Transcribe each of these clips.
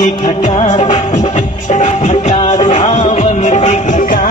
की घटा घटा रावण की घटा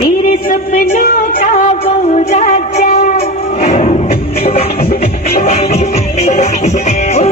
मेरे सपनों का वो राजा।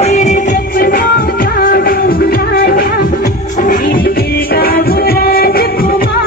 मेरे सपनों का वो राजा। मेरे दिल का वो राजकुमार।